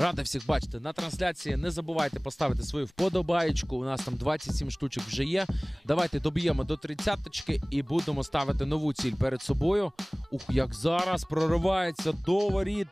Рада всіх бачити на трансляції. Не забувайте поставити свою вподобаєчку. У нас там 27 штучок вже є. Давайте доб'ємо до 30-ки і будемо ставити нову ціль перед собою. Ух, як зараз проривається до воріт.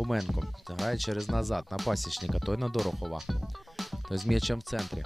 Хоменко грає через назад на пасічника, той на Дорохова. Той з м'ячем в центрі.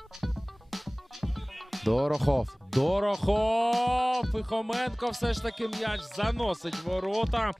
Дорохов. Дорохов! І Хоменко все ж таки м'яч заносить ворота.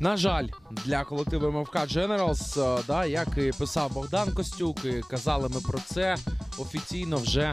На жаль, для колективу МФК Generals, е, да, як і писав Богдан Костюк, і казали ми про це офіційно вже.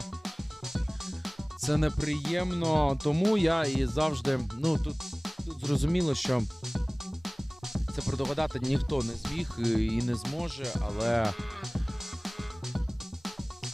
Це неприємно, тому я і завжди. Ну тут, тут зрозуміло, що це предугадати ніхто не зміг е, і не зможе, але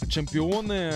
чемпіони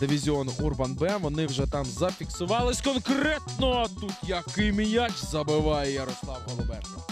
дивізіону Урбан Б. Вони вже там зафіксувались конкретно. Тут який м'яч забиває Ярослав Голубенко.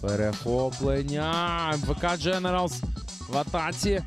Перехоплення. МВК Generals в атаці.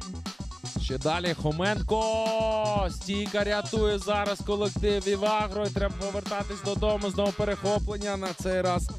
Ще далі Хоменко. Стійка рятує зараз колектив Івагро. І Треба повертатись додому. Знову перехоплення. На цей раз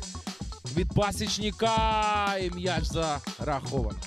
від пасічника. І м'яч зарахований.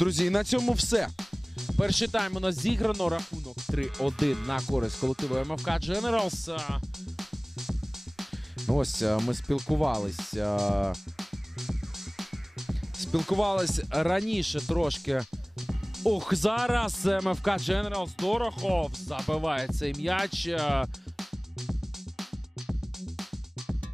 Друзі, і на цьому все. Перший тайм у нас зіграно. Рахунок 3-1 на користь колективу МФК Generals. Ну, ось ми спілкувалися. Спілкувались раніше трошки. Ух, зараз МФК Generals Дорохов забиває цей м'яч.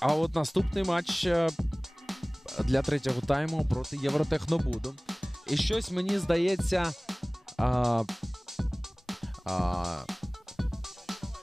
А, от наступний матч е, для третього тайму проти Євротехнобуду. І щось мені здається. А, а,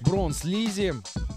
бронз Лізі,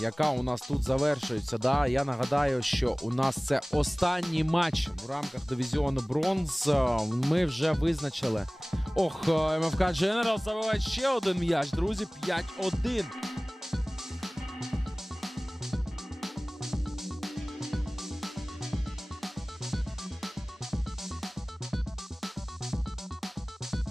яка у нас тут завершується. Да? Я нагадаю, що у нас це останній матч в рамках дивізіону бронз. Е, Ми вже визначили. Ох, е, МФК Дженерал забиває ще один м'яч, друзі. 5-1.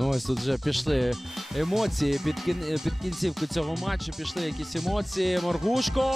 Ну ось тут вже пішли емоції під, кін... під кінцівку цього матчу. Пішли якісь емоції. Моргушко!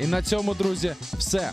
І на цьому, друзі, все.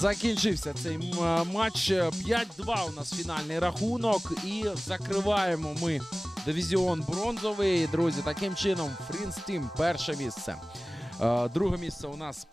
Закінчився цей матч. 5-2 у нас фінальний рахунок. І закриваємо ми дивізіон бронзовий. Друзі, таким чином, Фрінс Тім перше місце. Е, Друге місце у нас